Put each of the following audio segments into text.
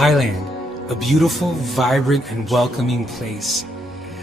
Thailand, a beautiful, vibrant, and welcoming place.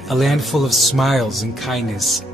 A land full of smiles and kindness.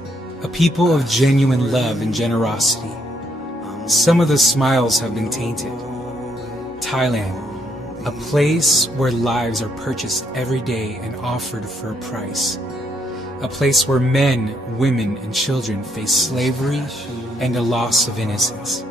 A people of genuine love and generosity. Some of the smiles have been tainted. Thailand, a place where lives are purchased every day and offered for a price. A place where men, women, and children face slavery and a loss of innocence.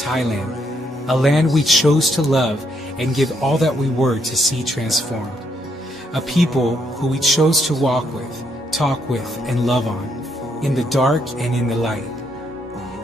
Thailand, a land we chose to love and give all that we were to see transformed. A people who we chose to walk with, talk with, and love on, in the dark and in the light.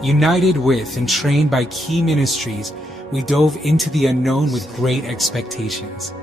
United with and trained by key ministries, we dove into the unknown with great expectations.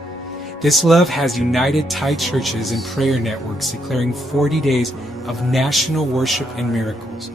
This love has united Thai churches and prayer networks declaring 40 days of national worship and miracles.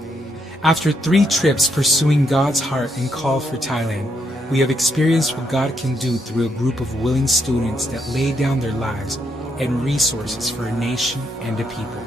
After three trips pursuing God's heart and call for Thailand, we have experienced what God can do through a group of willing students that lay down their lives and resources for a nation and a people.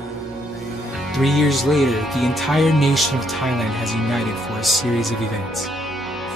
Three years later, the entire nation of Thailand has united for a series of events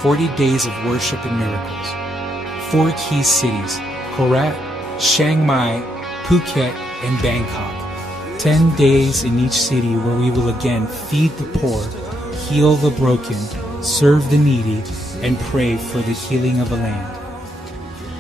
40 days of worship and miracles. Four key cities Korat, Chiang Mai, Phuket, and Bangkok. 10 days in each city where we will again feed the poor, heal the broken, serve the needy, and pray for the healing of the land.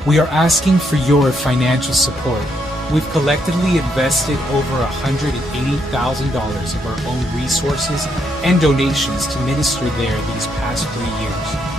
We are asking for your financial support. We've collectively invested over $180,000 of our own resources and donations to minister there these past three years.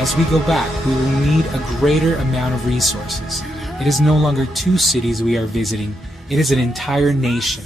As we go back, we will need a greater amount of resources. It is no longer two cities we are visiting, it is an entire nation.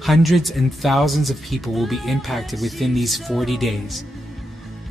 Hundreds and thousands of people will be impacted within these 40 days.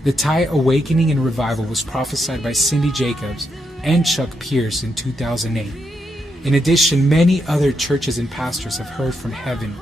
The Thai awakening and revival was prophesied by Cindy Jacobs and Chuck Pierce in 2008. In addition, many other churches and pastors have heard from heaven.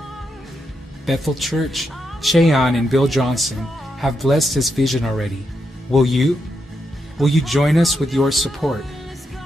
Bethel Church, Cheon, and Bill Johnson have blessed this vision already. Will you? Will you join us with your support?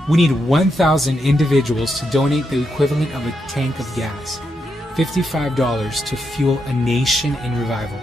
We need 1,000 individuals to donate the equivalent of a tank of gas, $55 to fuel a nation in revival.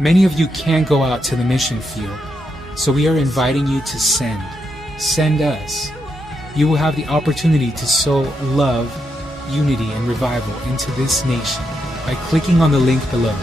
Many of you can't go out to the mission field, so we are inviting you to send. Send us. You will have the opportunity to sow love, unity, and revival into this nation by clicking on the link below.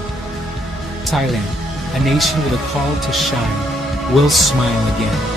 Thailand, a nation with a call to shine, will smile again.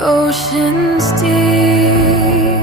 Oceans deep,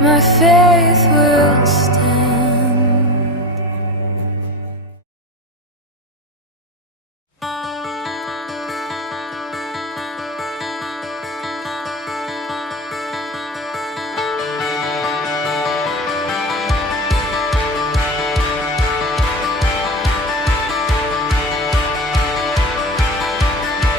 my faith will stand.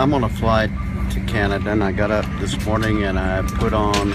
I'm on a flight to Canada and I got up this morning and I put on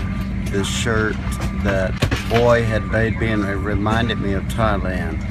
this shirt that boy had made me and it reminded me of Thailand.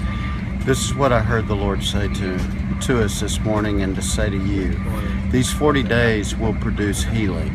This is what I heard the Lord say to to us this morning and to say to you. These 40 days will produce healing.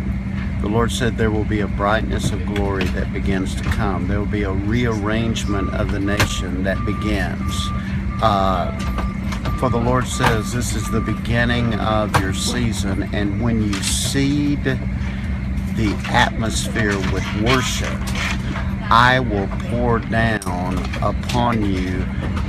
The Lord said there will be a brightness of glory that begins to come. There will be a rearrangement of the nation that begins. Uh, for the Lord says this is the beginning of your season, and when you seed the atmosphere with worship, I will pour down upon you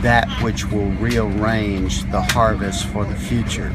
that which will rearrange the harvest for the future.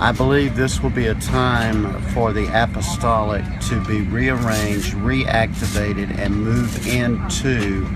I believe this will be a time for the apostolic to be rearranged, reactivated, and move into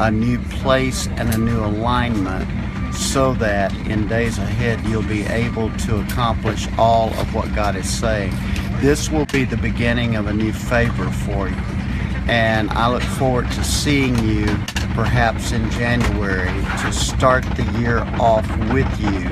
a new place and a new alignment so that in days ahead you'll be able to accomplish all of what God is saying. This will be the beginning of a new favor for you. And I look forward to seeing you perhaps in January to start the year off with you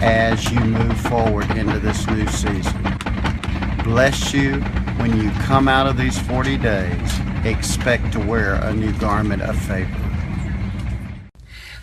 as you move forward into this new season. Bless you when you come out of these 40 days. Expect to wear a new garment of favor.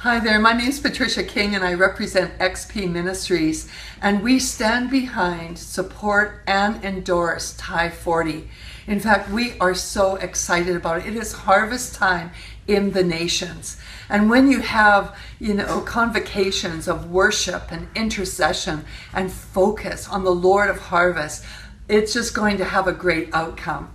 Hi there, my name is Patricia King and I represent XP Ministries and we stand behind, support and endorse Thai 40. In fact, we are so excited about it. It is harvest time in the nations. And when you have, you know, convocations of worship and intercession and focus on the Lord of harvest, it's just going to have a great outcome.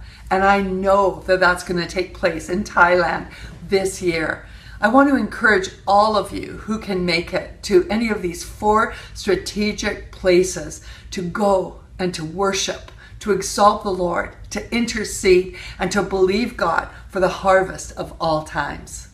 And I know that that's going to take place in Thailand this year. I want to encourage all of you who can make it to any of these four strategic places to go and to worship, to exalt the Lord, to intercede, and to believe God for the harvest of all times.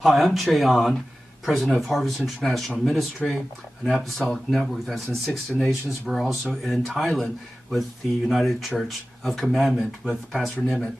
Hi, I'm Che An, president of Harvest International Ministry, an apostolic network that's in 60 nations. We're also in Thailand with the United Church of Commandment with Pastor Nimitz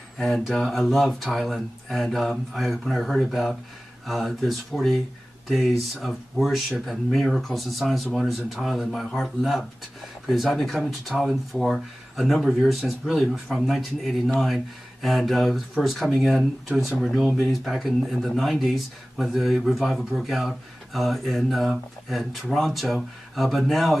and uh, I love Thailand. And um, I, when I heard about uh, this 40 days of worship and miracles and signs and wonders in Thailand, my heart leapt because I've been coming to Thailand for a number of years since really from 1989 and uh, first coming in doing some renewal meetings back in, in the 90s when the revival broke out uh, in, uh, in Toronto, uh, but now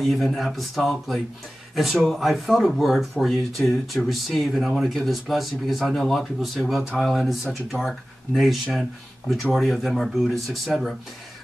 even apostolically. And so I felt a word for you to, to receive, and I want to give this blessing because I know a lot of people say, well, Thailand is such a dark nation, majority of them are Buddhists, etc.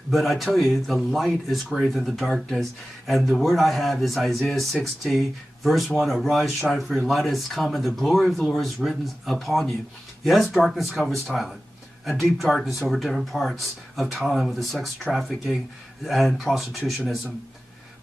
But I tell you, the light is greater than the darkness. And the word I have is Isaiah 60, verse 1 Arise, shine, for your light has come, and the glory of the Lord is written upon you. Yes, darkness covers Thailand, and deep darkness over different parts of Thailand with the sex trafficking and prostitutionism.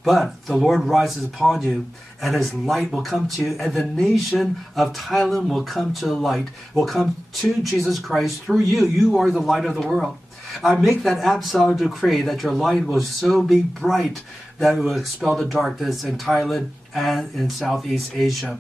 But the Lord rises upon you, and his light will come to you, and the nation of Thailand will come to the light, will come to Jesus Christ through you. You are the light of the world. I make that absolute decree that your light will so be bright that it will expel the darkness in Thailand and in Southeast Asia.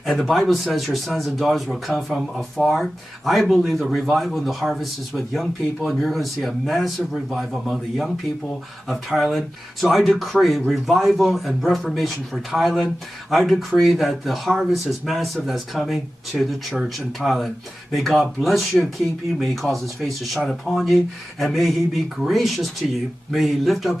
And the Bible says your sons and daughters will come from afar. I believe the revival and the harvest is with young people, and you're going to see a massive revival among the young people of Thailand. So I decree revival and reformation for Thailand. I decree that the harvest is massive that's coming to the church in Thailand. May God bless you and keep you. May He cause His face to shine upon you, and may He be gracious to you. May He lift up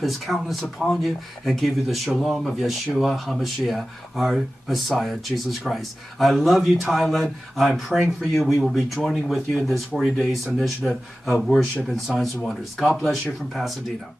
His countenance upon you and give you the shalom of Yeshua HaMashiach, our Messiah, Jesus Christ. I love you, Thailand. I'm praying for you. We will be joining with you in this 40 days initiative of worship and signs and wonders. God bless you from Pasadena.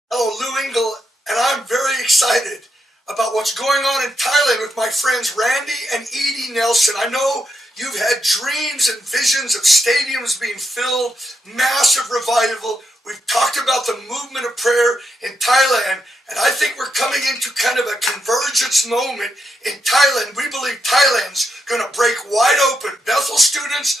Hello, Lou Engle, and I'm very excited about what's going on in Thailand with my friends Randy and Edie Nelson. I know you've had dreams and visions of stadiums being filled, massive revival. We've talked about the movement of prayer in Thailand, and I think we're coming into kind of a convergence moment in Thailand. We believe Thailand's going to break wide open. Bethel students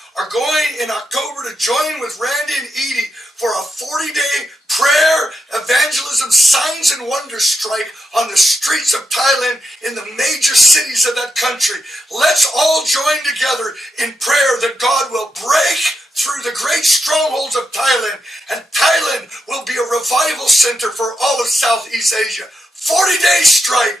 are going in October to join with Randy and Edie for a 40 day prayer, evangelism, signs and wonders strike on the streets of Thailand in the major cities of that country. Let's all join together in prayer that God will break through the great strongholds of Thailand, and Thailand will be a revival center for all of Southeast Asia. 40 days strike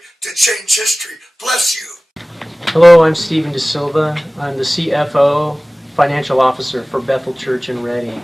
to change history. Bless you. Hello, I'm Stephen De Silva. I'm the CFO, Financial Officer for Bethel Church in Reading.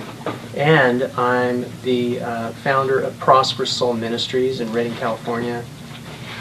And I'm the uh, founder of Prosperous Soul Ministries in Reading, California.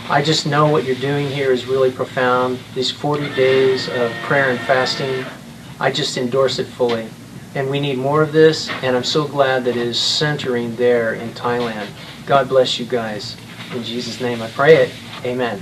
I just know what you're doing here is really profound. These 40 days of prayer and fasting, I just endorse it fully. And we need more of this, and I'm so glad that it is centering there in Thailand. God bless you guys. In Jesus' name I pray it. Amen.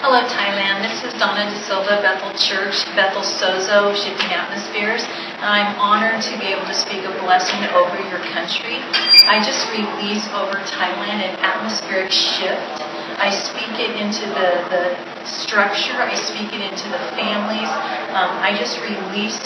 Hello, Thailand. This is Donna De Silva, Bethel Church, Bethel Sozo, Shifting Atmospheres. I'm honored to be able to speak a blessing over your country. I just release over Thailand an atmospheric shift. I speak it into the, the structure, I speak it into the families. Um, I just release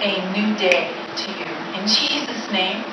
a new day to you in Jesus' name.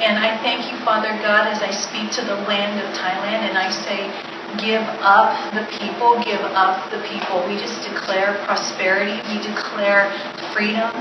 And I thank you, Father God, as I speak to the land of Thailand and I say, give up the people, give up the people. We just declare prosperity, we declare freedom,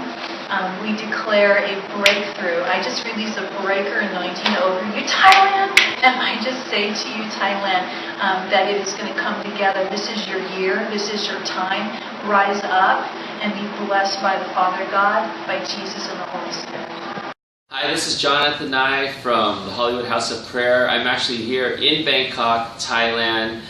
um, we declare a breakthrough. I just release a breaker anointing over you, Thailand, and I just say to you, Thailand, um, that it is going to come together. This is your year, this is your time. Rise up and be blessed by the Father God, by Jesus and the Holy Spirit. Hi, this is Jonathan Nye from the Hollywood House of Prayer. I'm actually here in Bangkok, Thailand,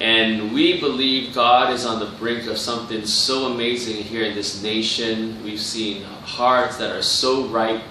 and we believe God is on the brink of something so amazing here in this nation. We've seen hearts that are so ripe,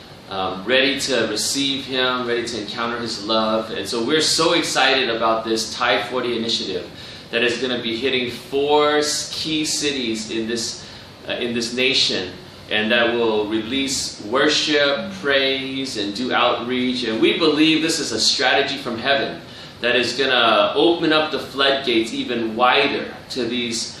um, ready to receive Him, ready to encounter His love, and so we're so excited about this Thai 40 initiative that is going to be hitting four key cities in this uh, in this nation and that will release worship, praise, and do outreach. And we believe this is a strategy from heaven that is going to open up the floodgates even wider to these,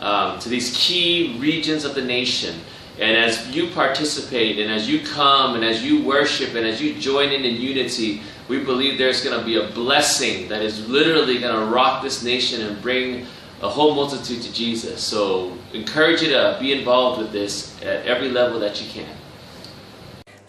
um, to these key regions of the nation. And as you participate, and as you come, and as you worship, and as you join in in unity, we believe there's going to be a blessing that is literally going to rock this nation and bring a whole multitude to Jesus. So encourage you to be involved with this at every level that you can.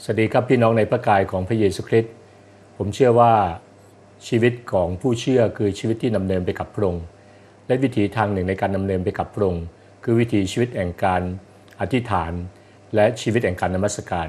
สวัสดีครับพี่น้องในพระกายของพระเยซูคริสต์ผมเชื่อว่า ชีวิตของผู้เชื่อคือชีวิตที่ดำเนินไปกับพระองค์และวิถีทางหนึ่งในการดำเนินไปกับพระองค์คือวิถีชีวิตแห่งการอธิษฐาน และชีวิตแห่งการนมัสการ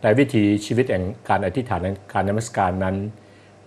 แต่วิถีชีวิตแห่งการอธิษฐานและการนมัสการนั้น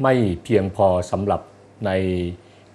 ไม่เพียงพอสำหรับใน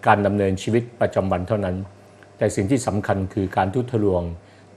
การดำเนินชีวิตประจำวันเท่านั้น แต่สิ่งที่สำคัญคือการทุทะลวง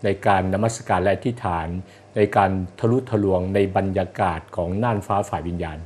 ในการนมัสการและอธิษฐาน ในการทะลุทะลวงในบรรยากาศของน่านฟ้าฝ่ายวิญญาณ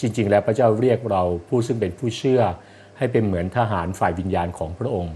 จริง ๆ แล้วพระเจ้าเรียกเราผู้ซึ่งเป็นผู้เชื่อ ให้เป็นเหมือนทหารฝ่ายวิญญาณของพระองค์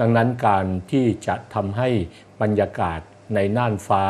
ดังนั้นการที่จะทำให้บรรยากาศในน่านฟ้า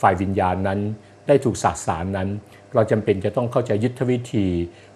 ฝ่ายวิญญาณนั้น ได้ถูกสาสารนั้น เราจำเป็นจะต้องเข้าใจยุทธวิธี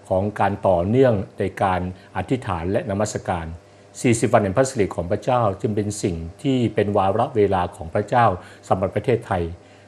ของการต่อเนื่องในการอธิษฐานและนมัสการ 40 วันแห่งพระสิริของพระเจ้าจึงเป็นสิ่งที่เป็นวาระเวลาของพระเจ้าสำหรับประเทศไทย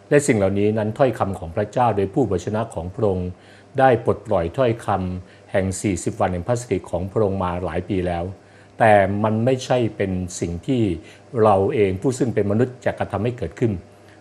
และสิ่งเหล่านี้นั้นถ้อยคำของพระเจ้าโดยผู้บัชนะของพระองค์ได้ปลดปล่อยถ้อยคำแห่ง 40 วันแห่งพระสิริของพระองค์มาหลายปีแล้ว แต่มันไม่ใช่เป็นสิ่งที่เราเองผู้ซึ่งเป็นมนุษย์จะกระทำให้เกิดขึ้น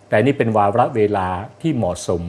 แต่นี่เป็นวาระเวลาที่เหมาะสม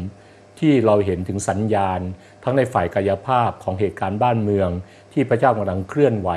ที่เราเห็นถึงสัญญาณ ทั้งในฝ่ายกายภาพของเหตุการณ์บ้านเมือง ที่พระเจ้ากำลังเคลื่อนไหว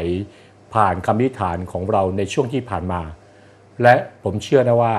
ผ่านคำอธิฐานของเราในช่วงที่ผ่านมา และผมเชื่อนะว่า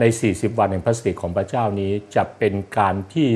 ใน 40 วันแห่งพระสิริของพระเจ้านี้จะเป็นการที่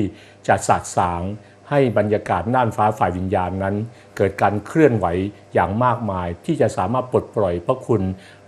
จะสาดสางให้บรรยากาศน่านฟ้าฝ่ายวิญญาณนั้น เกิดการเคลื่อนไหวอย่างมากมาย ที่จะสามารถปลดปล่อยพระคุณ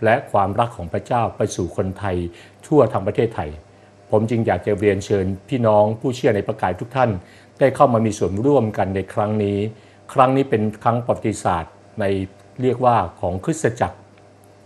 และความรักของพระเจ้าไปสู่คนไทย ทั่วทั้งประเทศไทย ผมจึงอยากจะเรียนเชิญพี่น้องผู้เชื่อในประกายทุกท่าน ได้เข้ามามีส่วนร่วมกันในครั้งนี้ ครั้งนี้เป็นครั้งประวัติศาสตร์ในเรียกว่าของคริสตจักร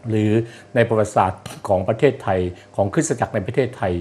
หรือในประวัติศาสตร์ของประเทศไทยของคริสตจักรในประเทศไทย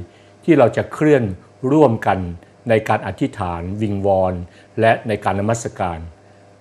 ที่เราจะเคลื่อนร่วมกันในการอธิษฐาน วิงวอนและในการนมัสการ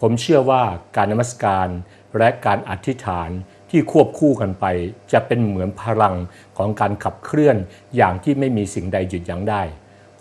ผมเชื่อว่าการนมัสการและการอธิษฐานที่ควบคู่กันไป จะเป็นเหมือนพลังของการขับเคลื่อนอย่างที่ไม่มีสิ่งใดหยุดยั้งได้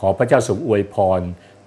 ขอพระเจ้าทรงอวยพร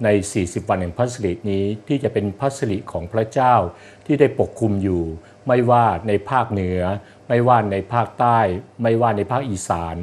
ใน 40 วันแห่งพระสิรินี้ที่จะเป็นพระสิริของพระเจ้าที่ได้ปกคลุมอยู่ ไม่ว่าในภาคเหนือ ไม่ว่าในภาคใต้ ไม่ว่าในภาคอีสาน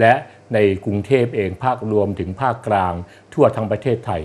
และในกรุงเทพเองภาครวมถึงภาคกลาง ทั่วทั้งประเทศไทย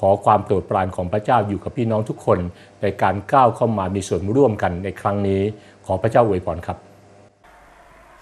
ขอความโปรดปรานของพระเจ้าอยู่กับพี่น้องทุกคน ในการก้าวเข้ามามีส่วนร่วมกันในครั้งนี้ ขอพระเจ้าอวยพรครับ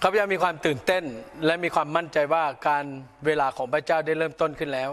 ข้าพเจ้ามีความตื่นเต้นและมีความมั่นใจว่าการเวลาของพระเจ้าได้เริ่มต้นขึ้นแล้ว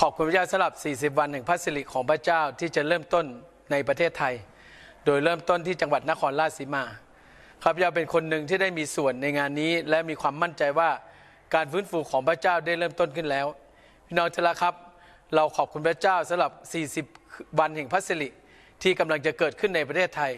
ขอบคุณพระเจ้าสำหรับ 40 วันแห่งพระสิริของพระเจ้าที่จะเริ่มต้นในประเทศไทย โดยเริ่มต้นที่จังหวัดนครราชสีมา ข้าพเจ้าเป็นคนหนึ่งที่ได้มีส่วนในงานนี้ และมีความมั่นใจว่าการฟื้นฟูของพระเจ้าได้เริ่มต้นขึ้นแล้วพี่น้องที่รักครับ เราขอบคุณพระเจ้าสำหรับ 40 วันแห่งพระสิริที่กำลังจะเกิดขึ้นในประเทศไทย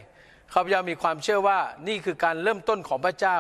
ข้าพเจ้ามีความเชื่อว่านี่คือการเริ่มต้นของพระเจ้า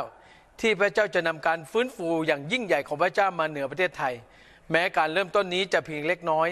ที่พระเจ้าจะนำการฟื้นฟูอย่างยิ่งใหญ่ของพระเจ้ามาเหนือประเทศไทย แม้การเริ่มต้นนี้จะเพียงเล็กน้อย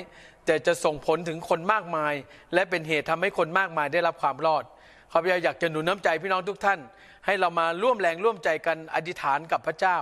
แต่จะส่งผลถึงคนมากมาย และเป็นเหตุทำให้คนมากมายได้รับความรอดข้าพเจ้าอยากจะหนุนน้ำใจพี่น้องทุกท่าน ให้เรามาร่วมแรงร่วมใจกันอธิษฐานกับพระเจ้า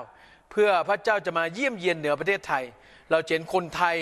เพื่อพระเจ้าจะมาเยี่ยมเยียนเหนือประเทศไทย เราเห็นคนไทย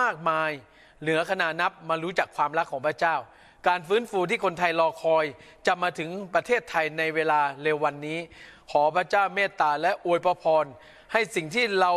มากมาย เหนือขนานับมารู้จักความรักของพระเจ้า การฟื้นฟูที่คนไทยรอคอยจะมาถึงประเทศไทยในเวลาเร็ววันนี้ ขอพระเจ้าเมตตาและอวยพรพรให้สิ่งที่เรา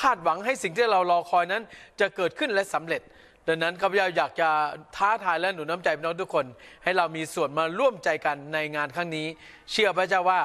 คาดหวังให้สิ่งที่เรารอคอยนั้น จะเกิดขึ้นและสำเร็จ ดังนั้นข้าพเจ้าอยากจะท้าทายและหนุนน้ำใจพี่น้องทุกคน ให้เรามีส่วนมาร่วมใจกันในงานครั้งนี้ เชื่อพระเจ้าว่า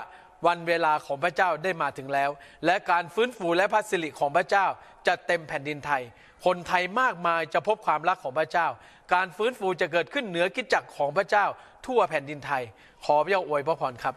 วันเวลาของพระเจ้าได้มาถึงแล้ว และการฟื้นฟูและพระสิริของพระเจ้าจะเต็มแผ่นดินไทย คนไทยมากมายจะพบความรักของพระเจ้า การฟื้นฟูจะเกิดขึ้นเหนือกิจจักรของพระเจ้า ทั่วแผ่นดินไทย ขอพระเจ้าอวยพระพรครับ